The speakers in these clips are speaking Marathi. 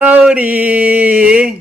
गौरी.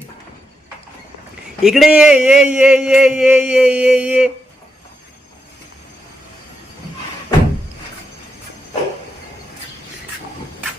इकडे ये ये ये ये ये ये ये ये.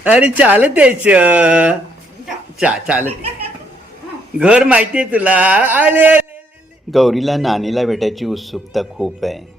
अरे चालत यायचं चा चालत घर माहितीये तुला. आले. गौरीला नानीला भेटायची उत्सुकता खूप आहे.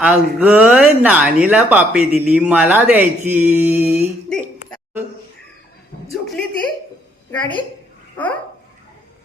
अगं नानीला पापे दिली मला द्यायची. झोपली ती? गाडी? हो?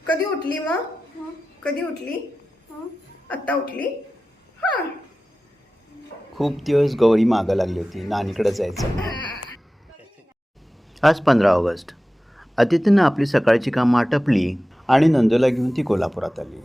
कधी उठली मग? कधी उठली? आत्ता उठली? हा. खूप दिवस गौरी मागं लागली होती नानीकडे जायचं आज पंधरा ऑगस्ट. अदितीनं आपली सकाळची कामं आटपली आणि नंदूला घेऊन ती कोल्हापुरात आली.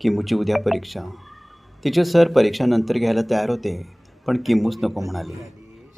किमूची उद्या परीक्षा. तिचे सर परीक्षानंतर घ्यायला तयार होते पण किमूच नको म्हणाली.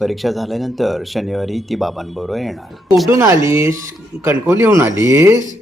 परीक्षा झाल्यानंतर शनिवारी ती बाबांबरोबर येणार. कुठून आलीस? कणकोलीहून आलीस?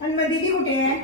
आणि मग दिदी कुठे आहे?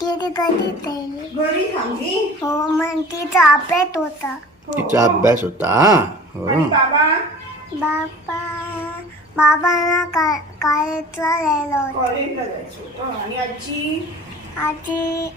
तिथे कधी तरी. घरी थांबली? हो मग तिचा अभ्यास होता. तिचा अभ्यास होता? हो. आणि बाबा? बाबा बाबांना का काळेचा राहिलं होतं. कॉलेजला जायचं होतं. आणि आजी? आजी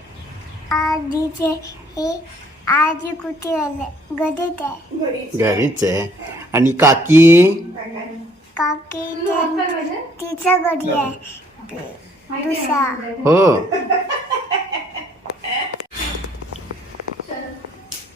आजीचे हे आजी कुठे आले? गदीत आहे. घरीच आहे. आणि काकी? काकी ते- तिच्या घरी आहे. दुसरा. हो.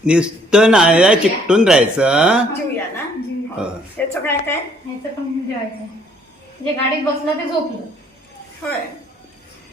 नुसतं नाळ्या चिकटून राहायचं जेवूया ना? हो. त्याचं काय काय? ह्याचं पण जेवायचं. जे गाडीत बसलं ते झोपलं. होय.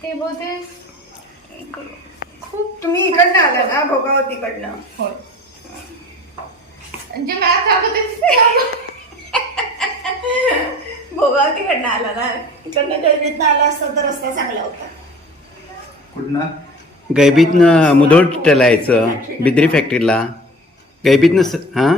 ते बोलते खूप तुम्ही इकडनं आला ना भोगावतीकडनं होय. आणि जे मॅथ सांगत होते भोगावतीकडनं आला ना. इकडनं दैवीतनं आला असता तर रस्ता चांगला होता. गैबीतनं मुधोळ टलायचं बिद्री फॅक्टरीला. गैबीतनं स हां?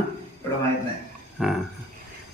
हां.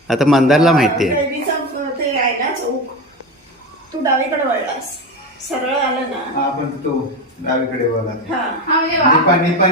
आता मंदारला माहिती आहे. ते आहे ना चौक. तू डावीकडे वळलास. सरळ आलं ना. हा पण तो डावीकडे बघा निपा निपा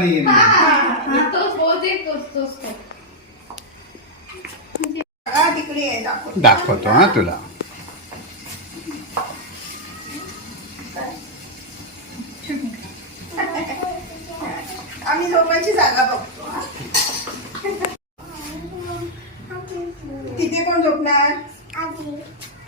दाखवतो. हा तुला. आम्ही झोपायची जागा बघतो तिथे कोण झोपणार?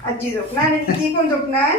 आजी झोपणार आणि तिथे कोण झोपणार?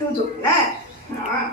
तू झोपणार. हा.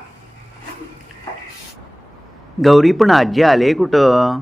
गौरी पण आजी आले कुठं?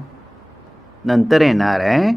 नंतर येणार आहे.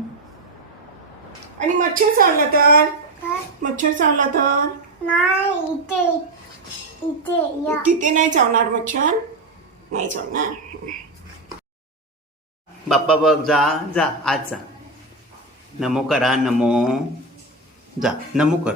आणि मच्छर चावला तर? मच्छर चावला तर? नाही इथे इथे या. तिथे नाही चावणार मच्छर? नाही चावणार. बाप्पा बघ जा जा आज जा. नमो करा नमो जा नमो कर.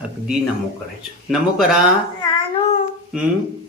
अगदी नमो करायचं. नमो करा. नानू. हं? बापाला हे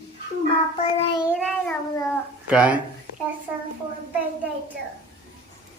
नाही काय?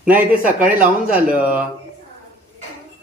नाही ते सकाळी लावून झालं.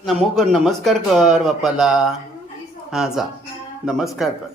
नमो कर नमस्कार कर बाप्पाला हां जा. नमस्कार कर.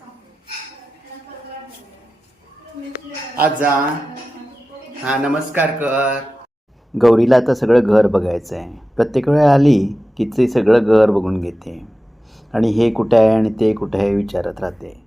आज जा. हां नमस्कार कर. गौरीला आता सगळं घर बघायचं आहे प्रत्येक वेळा आली की ते सगळं घर बघून घेते. आणि हे कुठं आहे आणि ते कुठं आहे विचारत राहते.